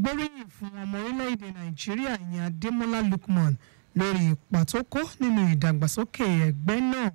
gbóríyìn fún ọmọ orílẹ̀-èdè nàìjíríà ìyẹn adémọ́lá lukman lórí ipa tó kó nínú ìdàgbàsókè ẹgbẹ́ náà.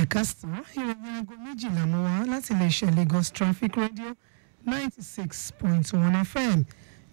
ẹ̀ka sàn ìròyìn aago méjìlá mọ́ wá láti lè lagos traffic radio ninety six point one fm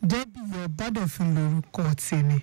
debbie ọ̀bádọ̀fin lórúkọ tèmi.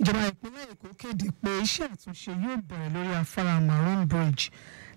Ìjọba ìpínlẹ̀ èkó kéde pé iṣẹ́ àtúnṣe yóò bẹ̀rẹ̀ lórí afárá maroon bridge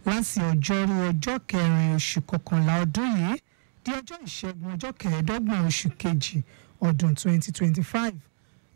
láti ọjọ́rú ọjọ́ kẹrin oṣù kọkànlá ọdún yìí di ọjọ́ ìṣẹ́gun ọjọ́ kẹẹ̀ẹ́dọ́gbọ̀n oṣù kejì ọdún twenty twenty five.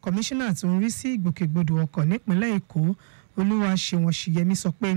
Kọmíṣánná tó ń rí sí ìgbòkègbodò ọkọ̀ nípínlẹ̀ èkó olúwaṣẹ́wọ̀n ṣìyẹmí sọ pé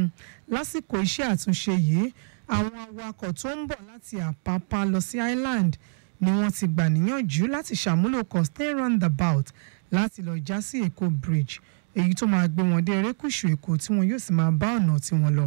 lásìkò iṣẹ́ àtúnṣe yìí àwọn awakọ̀ tó ń bọ̀ láti àpápá lọ sí island ni wọ́n ti gbà níyànjú láti ṣàmúlò costain roundabout láti lọ já sí èkó bridge èyí tó máa gbé wọn dé erékùṣù èkó tí wọn yóò sì máa bá ọ̀nà tí wọn lọ.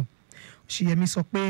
Ṣìyẹmí sọ pé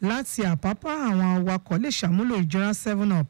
láti àpápá àwọn awakọ̀ lè ṣàmúlò ìjọra seven up.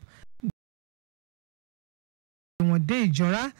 Wọn dé ìjọra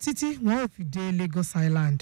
títí wọn ò fi dé lagos island.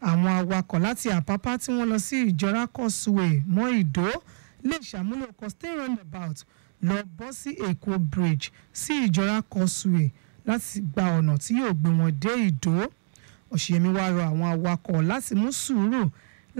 Àwọn awakọ̀ láti àpápá tí wọ́n lọ sí ìjọra causeway mọ́ ìdó lè ṣàmúlò costain roundabout lọ bọ́ sí èkó bridge sí ìjọra causeway láti gba ọ̀nà tí yóò gbé wọn dé ìdó òṣìyẹmí wá rọ àwọn awakọ̀ láti mú sùúrù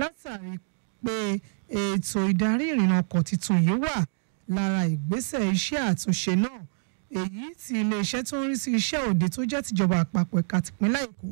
látàrí pé ètò ìdarí ìrìnnà ọkọ̀ tuntun yìí wà lára ìgbésẹ̀ iṣẹ́ àtúnṣe náà èyí tí iléeṣẹ́ tó ń rí sí iṣẹ́ òde tó jẹ́ tìjọba àpapọ̀ ẹ̀ka tìpínlẹ̀ èkó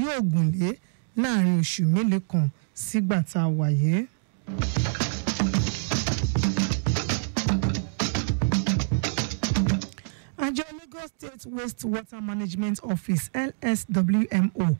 yóò gùn lé láàárín oṣù mélòó kan sígbà tá a wà yìí. Lagos state waste water management office lswmo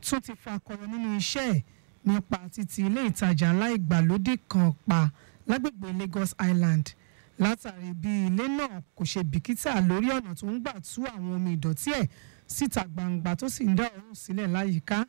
tún ti fakọyọ nínú iṣẹ́ ẹ̀ nípa títì ilé ìtajà ńlá ìgbàlódé kan pa lágbègbè lagos island. Látàrí bí ilé náà kò ṣe bìkítà lórí ọ̀nà tó ń gbà tú àwọn omi ìdọ̀tí ẹ̀ síta gbangba tó sì ń dá òórùn sílẹ̀ láyìíká.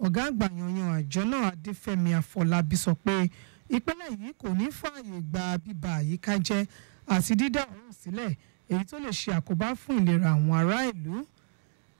Ọ̀gá àgbà yanyan àjọ náà adéfẹ́mi àfọlábí sọ pé ìpínlẹ̀ yìí kò ní fààyè gba bíba àyíká jẹ́ àti dídá òórùn sílẹ̀ èyí tó lè ṣe àkóbá fún ìlera àwọn ará ìlú.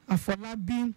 Àfọlábí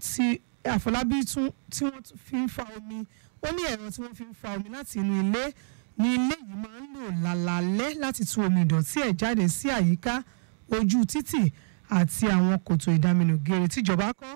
tí àfọlábí tún tí wọ́n fi ń fa omi ó ní ẹ̀rọ tí wọ́n fi ń fa omi láti inú ilé. Ní ilé yìí máa ń lò lálálẹ́ láti tú omi ìdọ̀tí ẹ̀ jáde sí àyíká ojú títì àti àwọn kòtò ìdaminù geere tíjọba kọ́.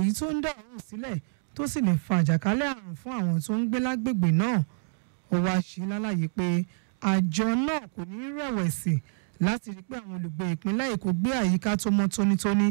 Èyí tó ń dá sílẹ̀ tó sì lè fa àjàkálẹ̀ àrùn fún àwọn tó ń gbé lágbègbè náà. Ó wáá ṣe lálàyé pé àjọ náà kò ní rẹ̀wẹ̀sì láti rí pé àwọn olùgbé ìpínlẹ̀ èkó gbé àyíká tó mọ́ tónítóní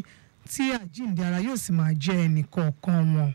tí àjíǹde ara yóò sì máa jẹ́ ẹnì kọ̀ọ̀kan wọn.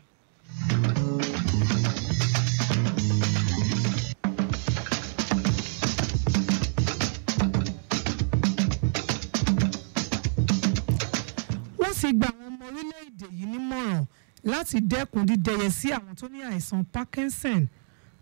wọ́n sì gba àwọn ọmọ orílẹ̀-èdè yìí nímọ̀ràn láti dẹ́kun dídẹyẹ sí àwọn tó ní àìsàn parkinson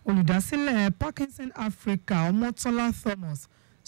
olùdásílẹ̀ parkinson africa ọmọtọ́lá thomas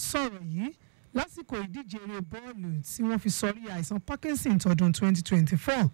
sọ̀rọ̀ yìí lásìkò ìdíje eré bọ́ọ̀lù tí wọ́n fi sọrí àìsàn parkinson tọdún 2024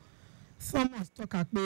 thomas tọ́ka pé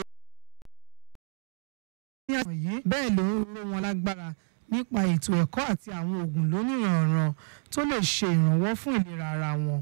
ní àìsàn yìí bẹ́ẹ̀ ló ń ró wọn lágbára nípa ètò ẹ̀kọ́ àti àwọn oògùn lónìrànràn tó lè ṣe ìrànwọ́ fún ìlera ara wọn.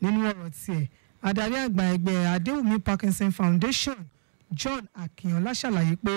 Nínú ọ̀rọ̀ tiẹ̀ adarí àgbà ẹgbẹ́ adéwùmí parkinson foundation john akínọlá ṣàlàyé pé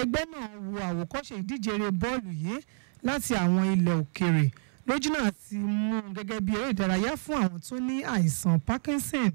ẹgbẹ́ náà wo àwòkọ́ṣe ìdíje eré bọ́ọ̀lù yìí láti àwọn ilẹ̀ òkèèrè lójúnà àti mú un gẹ́gẹ́ bí eré ìdárayá fún àwọn tó ní àìsàn parkinson.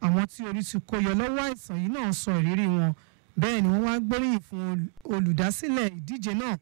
Àwọn tí orí ti kó yọ lọ́wọ́ àìsàn yìí náà sọ ìrírí wọn. Bẹ́ẹ̀ ni wọ́n wá gbóríyìn fún olùdásílẹ̀ ìdíje náà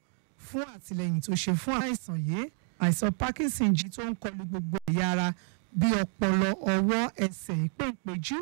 fún àtìlẹyìn tó ṣe fún àìsàn yìí. Àìsàn parkinson jí tó ń kọlu gbogbo ẹ̀yà ara bí ọpọlọ ọwọ́ ẹsẹ̀ ìpéǹpéjú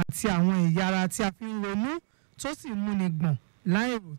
àti àwọn ẹ̀yà ara tí a fi ń ronú tó sì múni gbọ̀n láìrò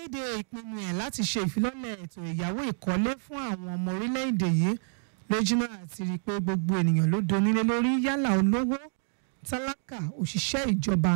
kéde ìpinnu ẹ̀ láti ṣe ìfilọ́lẹ̀ ètò ìyàwó ìkọ́lé fún àwọn ọmọ orílẹ̀-èdè yìí. Lójúmọ́ àti rí i pé gbogbo ènìyàn ló donílé lórí. Yálà olówó tálákà òṣìṣẹ́ ìjọba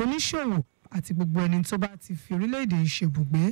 oníṣòwò àti gbogbo ẹni tó bá ti fi orílẹ̀-èdè yìí ṣèbùgbé.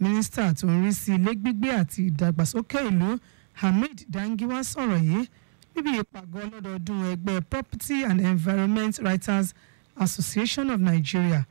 Mínísítà tó ń rí sí ilé gbígbé àti ìdàgbàsókè ìlú hamid dangiwa sọ̀rọ̀ yìí. Níbi ìpàgọ́ ọlọ́dọọdún ẹgbẹ́ property and environment writers association of nigeria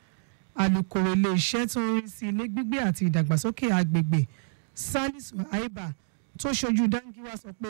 alūkkóró iléeṣẹ́ tó ń rí sí ilé gbígbé àti ìdàgbàsókè agbègbè salisu aiba tó ṣojú dangiwa sọ pé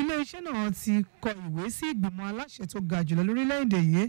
iléeṣẹ́ náà ti kọ ìwé sí ìgbìmọ̀ aláṣẹ tó ga jùlọ lórílẹ̀‐èdè yìí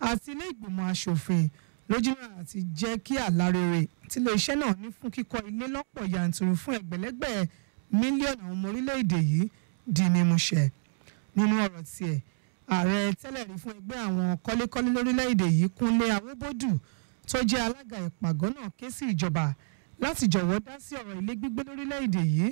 àti ilé ìgbìmọ̀ aṣòfin lójúmọ́ àti jẹ́ kí àlá rere tí iléeṣẹ́ náà ní fún kíkọ́ ilé lọ́pọ̀ yanturu fún ẹgbẹ̀lẹ́gbẹ̀ mílíọ̀nù àwọn ọmọ orílẹ̀‐èdè yìí di mímúṣẹ. Nínú ọ̀rọ̀ tiẹ̀ ààrẹ tẹ́lẹ̀ rí fún ẹgbẹ́ àwọn kọ́lékọ́lé lórílẹ̀‐èdè yìí kúnlé awóbódù tó jẹ́ alága ìpàgọ́ náà ké sí ìjọba láti jọ̀wọ́ dá sí ọ̀rọ̀ ilé gbígbé lórílẹ̀‐èdè yìí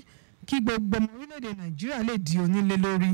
kí gbogbo ọmọ orílẹ̀‐èdè nàìjíríà lè di onílé lórí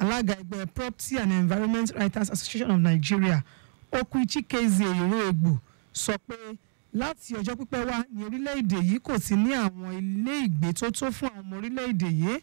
alága ẹgbẹ́ property and environment writers association of nigeria okuichi keze èrò egbò sọ pé láti ọjọ́ pípẹ́ wá ní orílẹ̀‐èdè yìí kò ti ní àwọn ilé ìgbé tó tó fún àwọn ọmọ orílẹ̀‐èdè yìí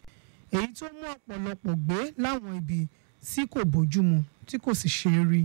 èyí tó mú ọ̀pọ̀lọpọ̀ gbé láwọn ibi tí kò bójúmu tí kò sì ṣe rí.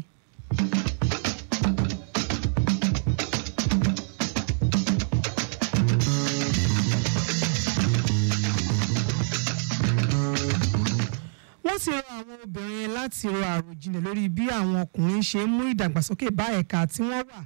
Ti rọ àwọn obìnrin láti ro àròjinlẹ̀ lórí bí àwọn ọkùnrin ṣe ń mú ìdàgbàsókè bá ẹ̀ka tí wọ́n wà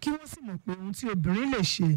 kí wọ́n sì mọ̀ pé ohun tí obìnrin lè ṣe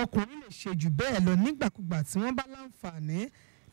ọkùnrin lè ṣe jù bẹ́ẹ̀ lọ nígbàkúgbà tí wọ́n bá láǹfààní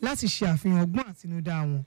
láti ṣe àfihàn ọgbọ́n àtinúdá wọn.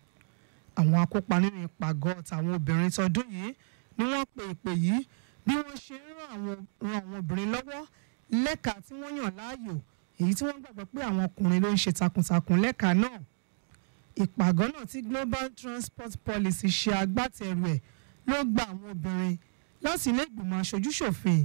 àwọn akópa nínú ìpàgọ́ tàwọn obìnrin tọdún yìí ni wọ́n pe ìpè yìí bí wọ́n ṣe ń ran àwọn obìnrin lọ́wọ́ lẹ́ka tí wọ́n yàn láàyò èyí tí wọ́n gbàgbọ́ pé àwọn ọkùnrin ló ń ṣe takuntakun lẹ́ka náà ìpàgọ́ náà tí global transport policy ṣe agbátẹrù ẹ̀ ló gba àwọn obìnrin láti ilé ìgbìmọ̀ aṣojúṣòfin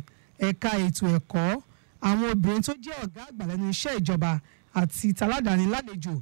ẹ̀ka ètò ẹ̀kọ́ àwọn obìnrin tó jẹ́ ọ̀gá àgbà lẹ́nu iṣẹ́ ìjọba àti taládàáni lálejò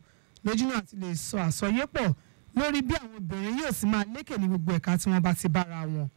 lójúnà àti lè sọ àsọyépọ̀ lórí bí àwọn obìnrin yóò sì máa lékè ní gbogbo ẹ̀ka tí wọ́n bá ti bára wọn.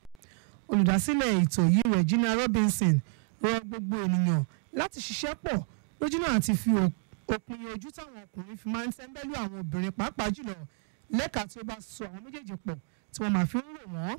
olùdásílẹ̀ ètò yìí Regina Robinson rọ gbogbo ènìyàn láti ṣiṣẹ́ pọ̀ lójúnà àti fi òpin ojú táwọn ọkùnrin fi máa ń tẹ́ńbẹ́lú àwọn obìnrin pàápàá jùlọ lẹ́ka tí ó bá so àwọn méjèèjì pọ̀ tí wọ́n máa fi ń rò wọ́n.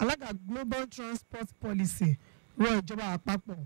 alága Global Transport Policy rọ ìjọba àpapọ̀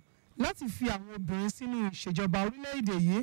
láti fi àwọn obìnrin sínú ìṣèjọba orílẹ̀-èdè yìí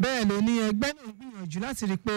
bẹ́ẹ̀ ló ní ẹgbẹ́ náà gbìyànjú láti rí i pé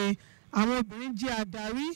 àwọn obìnrin jẹ́ adarí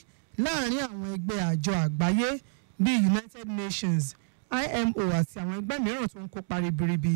láàárín àwọn ẹgbẹ́ àjọ àgbáyé bíi United Nations IMO àti àwọn ẹgbẹ́ mìíràn tó ń kópa ribiribi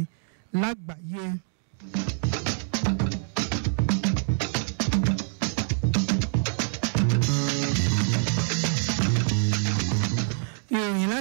lágbàáyé.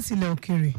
Láti ilẹ̀ òkèèrè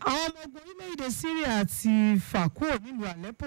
àwọn ọmọ ogun orílẹ̀-èdè Syria ti fà kúrò nílùú Aleppo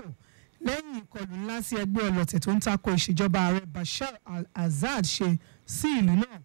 lẹ́yìn ìkọlù ńlá sí ẹgbẹ́ ọlọ́tẹ̀ tó ń tako ìṣèjọba ààrẹ Bashar al-Assad ṣe sí ìlú náà.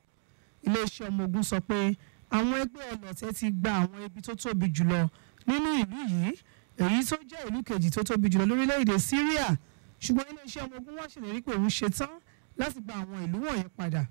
Iléeṣẹ́ ọmọ ogun sọ pé àwọn ẹgbẹ́ ọlọ́tẹ̀ ti gba àwọn ibi tó tóbi jùlọ nínú ìlú yìí èyí tó jẹ́ ìlú kejì tó tóbi jùlọ lórílẹ̀-èdè Syria. Ṣùgbọ́n iléeṣẹ́ ọmọ ogun wá ṣèlérí pé òun ṣetán láti gba àwọn ìlú wọ̀nyẹn padà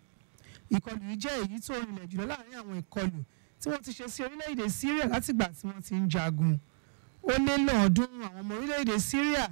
ìkọlù yìí jẹ́ èyí tó rinlẹ̀ jùlọ láàárín àwọn ìkọlù tí wọ́n ti ṣe sí orílẹ̀-èdè Syria látìgbà tí wọ́n ti ń jagun ó lé lọ́ọ̀ọ́dúnrún àwọn ọmọ orílẹ̀-èdè Syria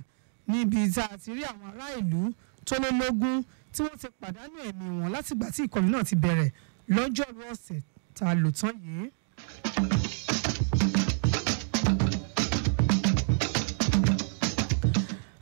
níbi tá a ti rí àwọn ará ìlú tó lé lógún tí wọ́n ti pàdánù ẹ̀mí wọn látìgbà tí ìkọlù náà ti bẹ̀rẹ̀ lọ́jọ́rú ọ̀sẹ̀ tá lò tán yìí.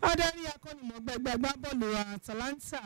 adarí akọ́nimọ̀gbẹ́gbẹ́ agbábọ́ọ̀lù Atalanta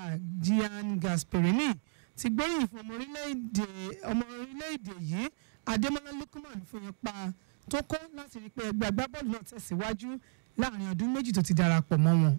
Gian Gasperini ti gbóríyìn fún ọmọ orílẹ̀-èdè ọmọ orílẹ̀-èdè yìí Adémọ́lá Lukman fún ipa tó kọ́ láti rí pé ẹgbẹ́ agbábọ́ọ̀lù náà tẹ̀síwájú láàárín ọdún méjì tó ti darapọ̀ mọ́ wọn.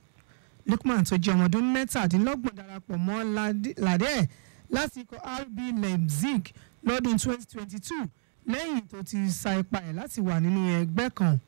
Lukman tó jẹ́ ọmọ ọdún mẹ́tàdínlọ́gbọ̀n darapọ̀ mọ́ Ladẹ́ láti ikọ̀ RB Leipzig lọ́dún 2022 lẹ́yìn tó ti sa ipá ẹ̀ láti wà nínú ẹgbẹ́ kan.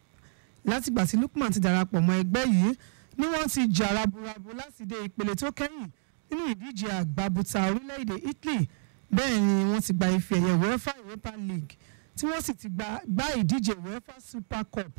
látìgbà tí Lukman ti darapọ̀ mọ́ ẹgbẹ́ yìí ni wọ́n ti jà raburabu láti dé ìpele tó kẹ́yìn nínú ìdíje àgbàbùtà orílẹ̀-èdè Italy. Bẹ́ẹ̀ ni wọ́n ti gba ife ẹ̀yẹ UEFA Europa League tí wọ́n sì ti gbá ìdíje UEFA Super Cup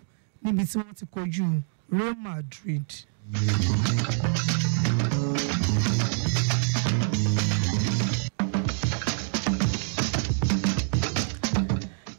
níbi tí wọ́n ti kojú Real Madrid.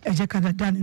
ẹ jẹ́ ká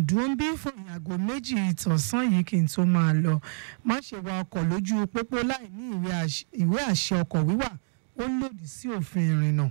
dúró ń bí fún ìyàgò méjì ìtọ̀sán yìí kí n tó máa lọ. Má ṣe wa ọkọ̀ lójú pópó láì ní ìwé àṣẹ ọkọ̀ wíwà ó lòdì sí òfin ìrìnnà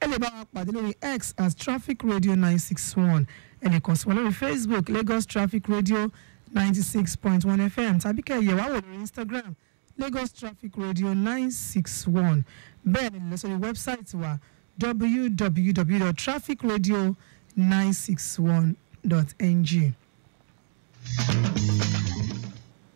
ẹ lè bá wa pàdé lórí X as Traffic Radio nine six one. Ẹ lè kàn sí wọn lórí Facebook Lagos Traffic Radio ninety six point one FM tàbí kẹ́ yẹ̀ wá wò lórí Instagram Lagos Traffic Radio nine six one. Bẹ́ẹ̀ ni lọ sórí wẹ́bsáìtì wa www.trafficradio961.ng.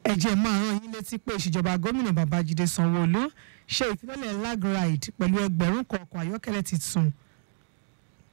ẹ jẹ́ máa rán yín létí pé ìṣèjọba gómìnà babájídé sanwó-olú ṣe ìfilọ́lẹ̀ lag ride pẹ̀lú ẹgbẹ̀rún kan ọkọ̀ ayọ́kẹ́lẹ́ tuntun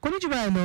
kò ní jù báyìí lọ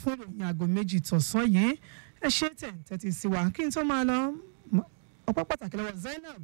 fún ìròyìn aago méjì tọ̀sán yìí ẹ ṣe tẹ̀ǹtẹ̀tì sí wa. Kí n tó máa lọ ọpẹ́ pàtàkì lọ́wọ́ Zainab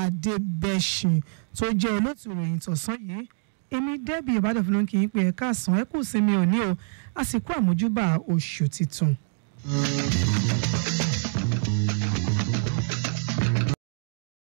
Adébẹ̀ṣin tó jẹ́ olóòtú ìròyìn tọ̀sán yìí. Èmi Debbie Ìbàdàn ló ń kí yín pé ẹ̀ka àsán ẹ kù sí mi ò ní o. A sì kú àmójúbà oṣù titun.